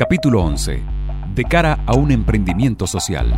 Capítulo 11. De cara a un emprendimiento social.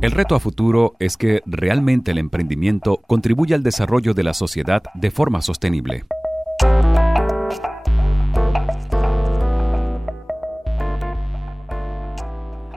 El reto a futuro es que realmente el emprendimiento contribuya al desarrollo de la sociedad de forma sostenible.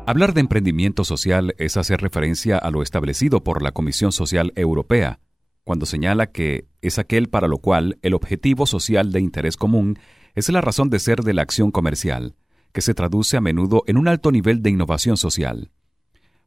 Hablar de emprendimiento social es hacer referencia a lo establecido por la Comisión Social Europea, cuando señala que es aquel para lo cual el objetivo social de interés común es la razón de ser de la acción comercial, que se traduce a menudo en un alto nivel de innovación social.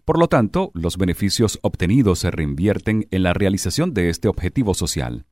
Por lo tanto, los beneficios obtenidos se reinvierten en la realización de este objetivo social.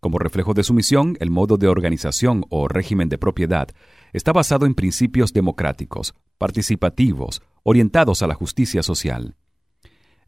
Como reflejo de su misión, el modo de organización o régimen de propiedad está basado en principios democráticos, participativos, orientados a la justicia social.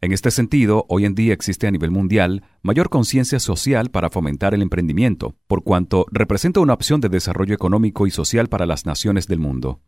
En este sentido, hoy en día existe a nivel mundial mayor conciencia social para fomentar el emprendimiento, por cuanto representa una opción de desarrollo económico y social para las naciones del mundo.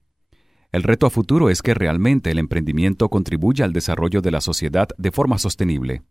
El reto a futuro es que realmente el emprendimiento contribuya al desarrollo de la sociedad de forma sostenible.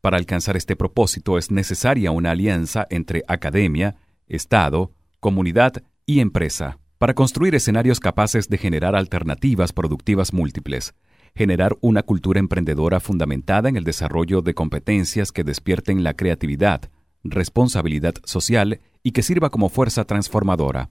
Para alcanzar este propósito es necesaria una alianza entre academia, Estado, comunidad y empresa, para construir escenarios capaces de generar alternativas productivas múltiples, generar una cultura emprendedora fundamentada en el desarrollo de competencias que despierten la creatividad, responsabilidad social y que sirva como fuerza transformadora.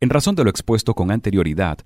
En razón de lo expuesto con anterioridad,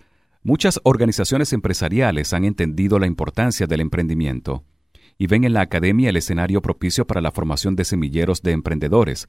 muchas organizaciones empresariales han entendido la importancia del emprendimiento y ven en la academia el escenario propicio para la formación de semilleros de emprendedores.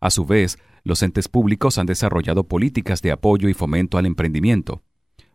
A su vez, los entes públicos han desarrollado políticas de apoyo y fomento al emprendimiento.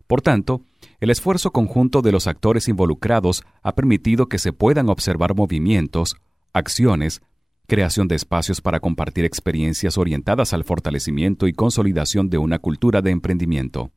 Por tanto, el esfuerzo conjunto de los actores involucrados ha permitido que se puedan observar movimientos, acciones, creación de espacios para compartir experiencias orientadas al fortalecimiento y consolidación de una cultura de emprendimiento.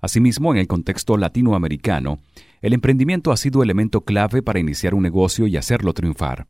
Asimismo, en el contexto latinoamericano, el emprendimiento ha sido elemento clave para iniciar un negocio y hacerlo triunfar.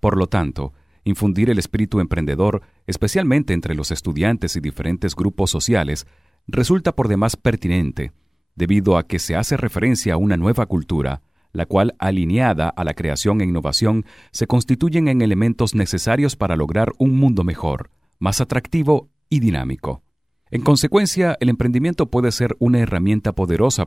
Por lo tanto, infundir el espíritu emprendedor, especialmente entre los estudiantes y diferentes grupos sociales, resulta por demás pertinente, debido a que se hace referencia a una nueva cultura, la cual, alineada a la creación e innovación, se constituyen en elementos necesarios para lograr un mundo mejor, más atractivo y dinámico. En consecuencia, el emprendimiento puede ser una herramienta poderosa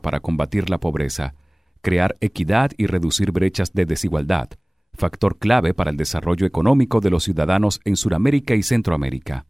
para combatir la pobreza, crear equidad y reducir brechas de desigualdad, factor clave para el desarrollo económico de los ciudadanos en Sudamérica y Centroamérica.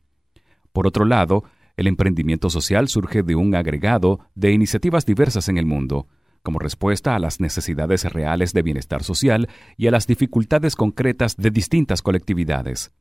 Por otro lado, el emprendimiento social surge de un agregado de iniciativas diversas en el mundo, como respuesta a las necesidades reales de bienestar social y a las dificultades concretas de distintas colectividades.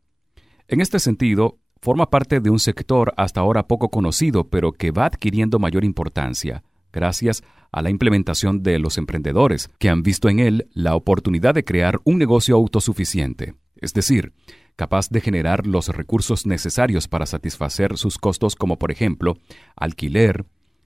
En este sentido, forma parte de un sector hasta ahora poco conocido, pero que va adquiriendo mayor importancia, gracias a la implementación de los emprendedores, que han visto en él la oportunidad de crear un negocio autosuficiente, es decir, capaz de generar los recursos necesarios para satisfacer sus costos como por ejemplo alquiler,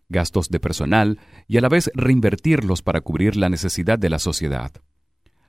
gastos de personal y a la vez reinvertirlos para cubrir la necesidad de la sociedad.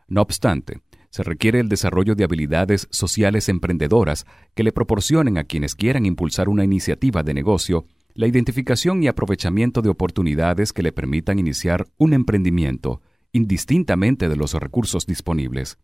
No obstante, se requiere el desarrollo de habilidades sociales emprendedoras que le proporcionen a quienes quieran impulsar una iniciativa de negocio la identificación y aprovechamiento de oportunidades que le permitan iniciar un emprendimiento, indistintamente de los recursos disponibles.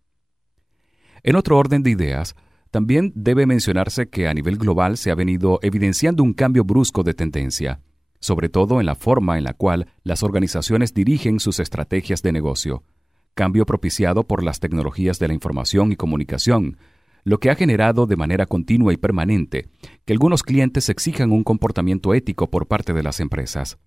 En otro orden de ideas, también debe mencionarse que a nivel global se ha venido evidenciando un cambio brusco de tendencia, sobre todo en la forma en la cual las organizaciones dirigen sus estrategias de negocio, cambio propiciado por las tecnologías de la información y comunicación, lo que ha generado de manera continua y permanente que algunos clientes exijan un comportamiento ético por parte de las empresas.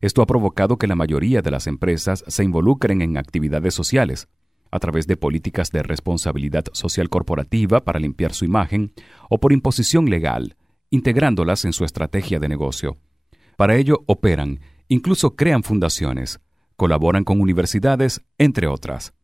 Esto ha provocado que la mayoría de las empresas se involucren en actividades sociales, a través de políticas de responsabilidad social corporativa para limpiar su imagen o por imposición legal, integrándolas en su estrategia de negocio. Para ello operan, incluso crean fundaciones, colaboran con universidades, entre otras.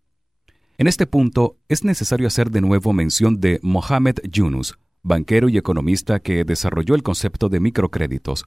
En este punto es necesario hacer de nuevo mención de Mohamed Yunus, banquero y economista que desarrolló el concepto de microcréditos,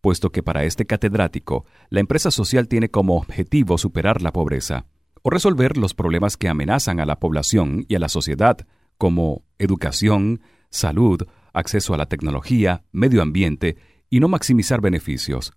puesto que para este catedrático la empresa social tiene como objetivo superar la pobreza o resolver los problemas que amenazan a la población y a la sociedad, como educación, salud, acceso a la tecnología, medio ambiente y no maximizar beneficios.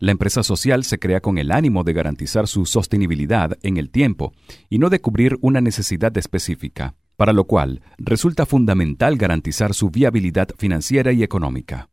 La empresa social se crea con el ánimo de garantizar su sostenibilidad en el tiempo y no de cubrir una necesidad específica, para lo cual resulta fundamental garantizar su viabilidad financiera y económica.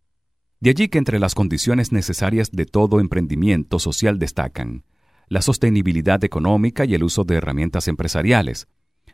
De allí que entre las condiciones necesarias de todo emprendimiento social destacan la sostenibilidad económica y el uso de herramientas empresariales,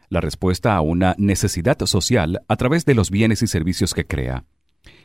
la respuesta a una necesidad social a través de los bienes y servicios que crea,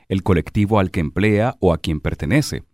el colectivo al que emplea o a quien pertenece,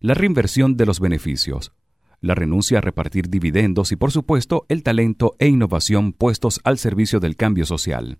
la reinversión de los beneficios, la renuncia a repartir dividendos y, por supuesto, el talento e innovación puestos al servicio del cambio social.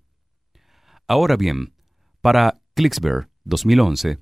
Ahora bien, para Clicksberg 2011,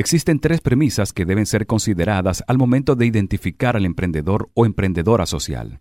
existen tres premisas que deben ser consideradas al momento de identificar al emprendedor o emprendedora social.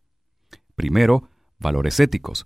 Primero, valores éticos.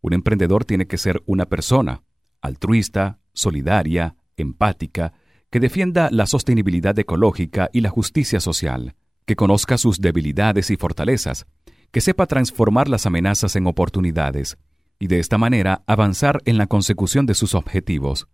Un emprendedor tiene que ser una persona altruista, solidaria, empática, que defienda la sostenibilidad ecológica y la justicia social, que conozca sus debilidades y fortalezas, que sepa transformar las amenazas en oportunidades, y de esta manera avanzar en la consecución de sus objetivos.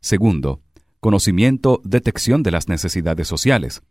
Segundo, conocimiento, detección de las necesidades sociales.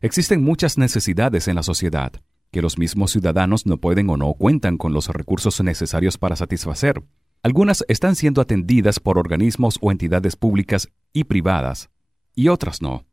Existen muchas necesidades en la sociedad que los mismos ciudadanos no pueden o no cuentan con los recursos necesarios para satisfacer. Algunas están siendo atendidas por organismos o entidades públicas y privadas, y otras no.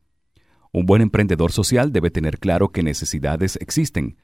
Un buen emprendedor social debe tener claro qué necesidades existen,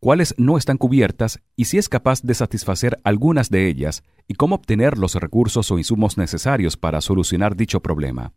cuáles no están cubiertas y si es capaz de satisfacer algunas de ellas y cómo obtener los recursos o insumos necesarios para solucionar dicho problema.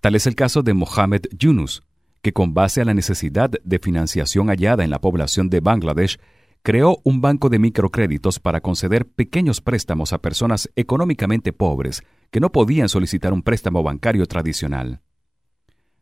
Tal es el caso de Mohamed Yunus, que con base a la necesidad de financiación hallada en la población de Bangladesh, creó un banco de microcréditos para conceder pequeños préstamos a personas económicamente pobres que no podían solicitar un préstamo bancario tradicional.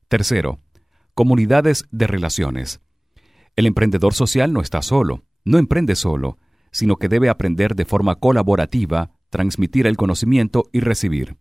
Tercero, comunidades de relaciones. El emprendedor social no está solo, no emprende solo, sino que debe aprender de forma colaborativa, transmitir el conocimiento y recibir.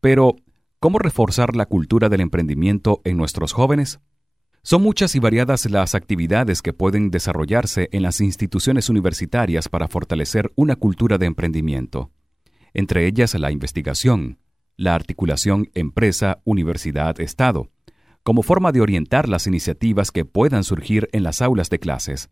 Pero, ¿cómo reforzar la cultura del emprendimiento en nuestros jóvenes? Son muchas y variadas las actividades que pueden desarrollarse en las instituciones universitarias para fortalecer una cultura de emprendimiento, entre ellas la investigación, la articulación empresa-universidad-estado, como forma de orientar las iniciativas que puedan surgir en las aulas de clases,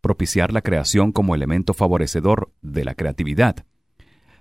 propiciar la creación como elemento favorecedor de la creatividad.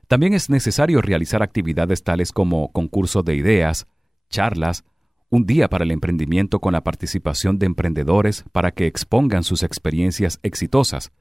También es necesario realizar actividades tales como concurso de ideas, charlas, un día para el emprendimiento con la participación de emprendedores para que expongan sus experiencias exitosas,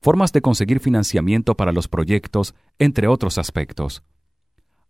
formas de conseguir financiamiento para los proyectos, entre otros aspectos.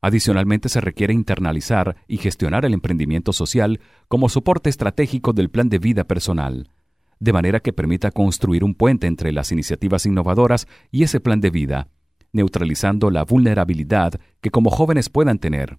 Adicionalmente, se requiere internalizar y gestionar el emprendimiento social como soporte estratégico del plan de vida personal, de manera que permita construir un puente entre las iniciativas innovadoras y ese plan de vida, neutralizando la vulnerabilidad que como jóvenes puedan tener,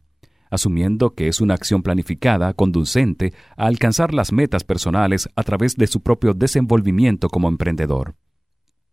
asumiendo que es una acción planificada, conducente a alcanzar las metas personales a través de su propio desenvolvimiento como emprendedor.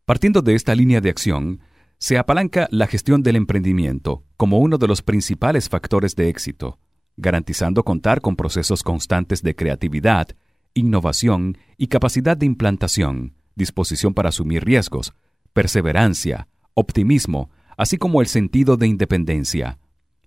Partiendo de esta línea de acción, se apalanca la gestión del emprendimiento como uno de los principales factores de éxito, garantizando contar con procesos constantes de creatividad, innovación y capacidad de implantación, disposición para asumir riesgos, perseverancia, optimismo, así como el sentido de independencia.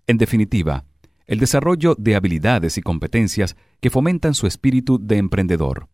En definitiva, el desarrollo de habilidades y competencias que fomentan su espíritu de emprendedor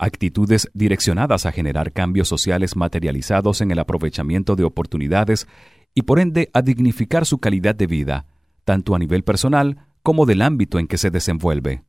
actitudes direccionadas a generar cambios sociales materializados en el aprovechamiento de oportunidades y por ende a dignificar su calidad de vida, tanto a nivel personal como del ámbito en que se desenvuelve.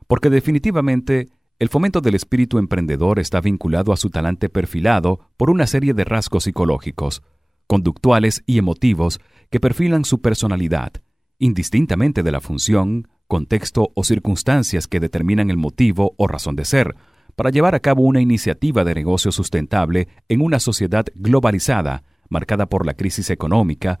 Porque definitivamente el fomento del espíritu emprendedor está vinculado a su talante perfilado por una serie de rasgos psicológicos, conductuales y emotivos que perfilan su personalidad, indistintamente de la función, contexto o circunstancias que determinan el motivo o razón de ser, para llevar a cabo una iniciativa de negocio sustentable en una sociedad globalizada, marcada por la crisis económica,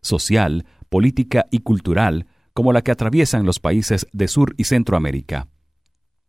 social, política y cultural, como la que atraviesan los países de Sur y Centroamérica.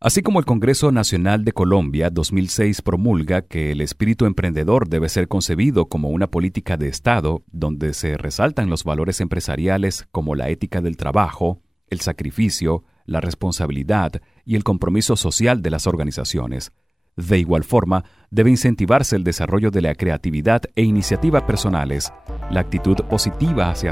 Así como el Congreso Nacional de Colombia 2006 promulga que el espíritu emprendedor debe ser concebido como una política de Estado donde se resaltan los valores empresariales como la ética del trabajo, el sacrificio, la responsabilidad y el compromiso social de las organizaciones. De igual forma, debe incentivarse el desarrollo de la creatividad e iniciativa personales, la actitud positiva hacia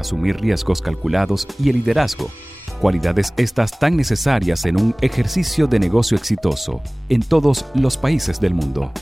asumir riesgos calculados y el liderazgo, cualidades estas tan necesarias en un ejercicio de negocio exitoso en todos los países del mundo.